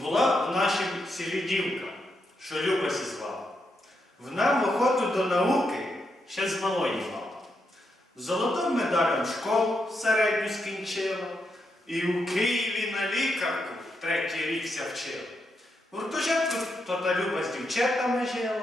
Була в нашій селі дівка, що Любасі звала. Вона в охоту до науки ще з малої мала. Золотим медалем школу середню скінчила, і у Києві на лікарку третій рік ся вчила. Гуртожитку то та Люба з дівчатами жила,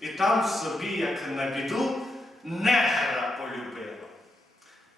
і там собі, як на біду, негра полюбила.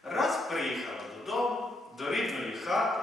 Раз приїхала додому, до рідної хати,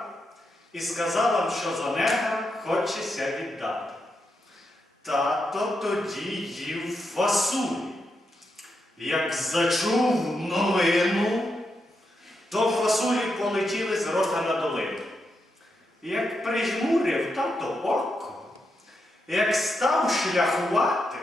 і сказала, що за негра хочеться віддати. Тато тоді їв фасулі. Як зачув новину, то фасулі полетіли з рота на долину. Як прижмурив тато око, як став шляхувати,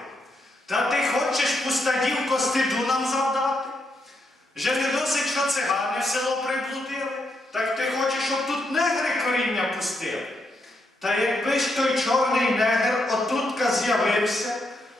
та ти хочеш пустадівко стиду нам завдати? Же не досить, що цигани в село приблудили, так ти хочеш, щоб тут негри коріння пустили. Та якби ж той чорний негр отутка з'явився,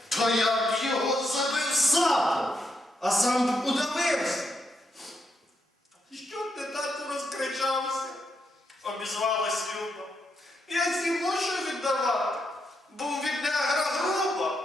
то я б його забив сапом, а сам б удавився. Що ти тату розкричався? обізвалась Люба. Я ці можу віддавати, був від негра груба.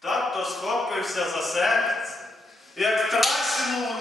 Тато схопився за серце, як траснув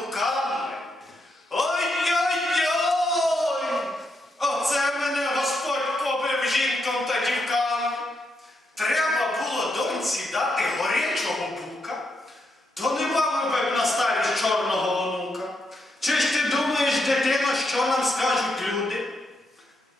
чорного онука. Чи ж ти думаєш, дитино, що нам скажуть люди?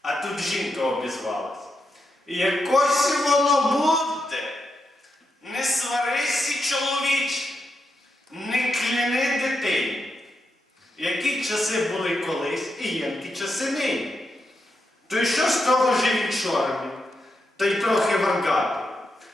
А тут жінка обізвалась. Якось воно буде. Не сварися, чоловіче, не кляни дитині. Які часи були колись і які часи нині. То й що з того ж чорний, та й трохи варгатий.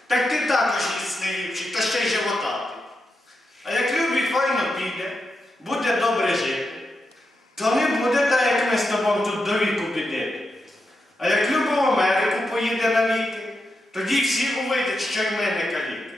Так ти також ліпший, та ще й животатий. А як любить файно піде, буде добре жити, то не буде так, як ми з тобою тут до віку бідити. А як Люба в Америку поїде навіки, тоді всі увидять, що й ми не каліки.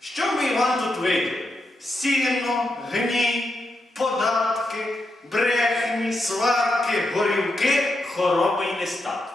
Що ми, Іван, тут вийде? Сіно, гній, податки, брехні, сварки, горівки, хороби й нестатки.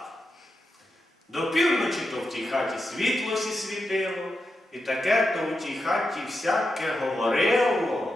До півночі то в тій хаті світло сі світило, і таке то у тій хаті всяке говорило.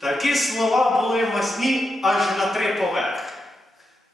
Такі слова були масні аж на три поверхи.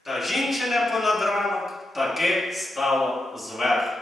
Та жінчине понад ранок таки стало зверху.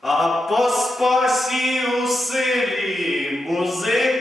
А по спасі у силі музики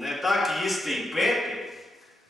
не так їсти й пити,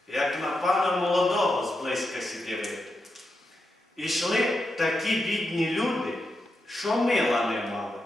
як на пана молодого зблизька сідівити. Ішли такі бідні люди, що мила не мали.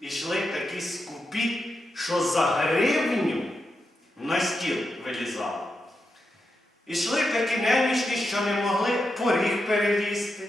Ішли такі скупі, що за гривню на стіл вилізали. Ішли такі немічні, що не могли поріг перелізти.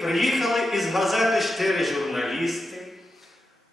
Приїхали із газети чотири журналісти.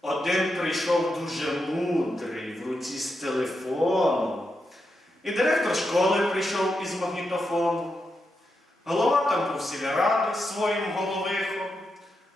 Один прийшов дуже мудрий в руці з телефоном. І директор школи прийшов із магнітофону. Голова там був сільради своїм головихом,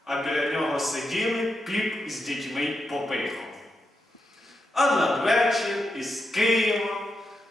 а біля нього сиділи піп з дітьми попихом. А надвечір із Києва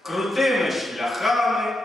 крутими шляхами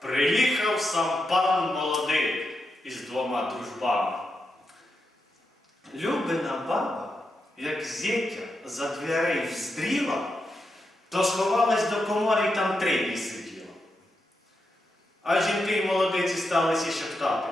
приїхав сам пан молодий із двома дружбами. Любина баба, як зєтя за дверей вздріла, то сховалась до комори і там три дні сиділа. А жінки й молодиці сталися шептати.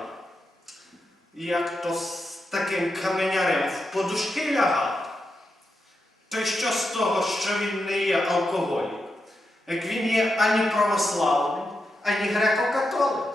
Як то з таким каменярем в подушки лягати? То й що з того, що він не є алкоголік? Як він є ані православний, ані греко-католик?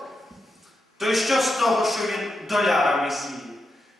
То й що з того, що він долярами сіє?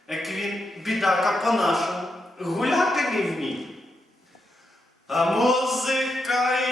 Як він, бідака по-нашому, гуляти не вміє? А музика,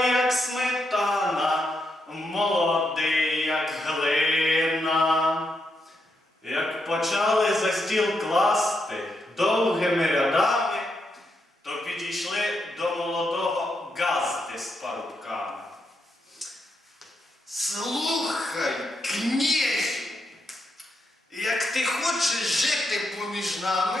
як ти хочеш жити поміж нами,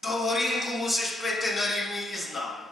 то горілку мусиш пити на рівні із нами.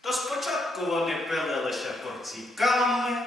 То спочатку вони пили лише порційками,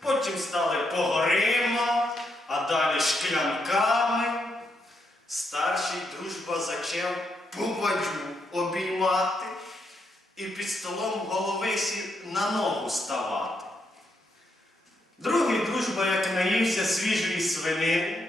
потім стали погорима, а далі шклянками. Старший дружба зачав бубадю обіймати і під столом головисі на ногу ставати. Другий дружба, як наївся свіжої свинини,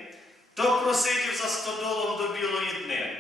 Хто просидів за стодолом до білої дни?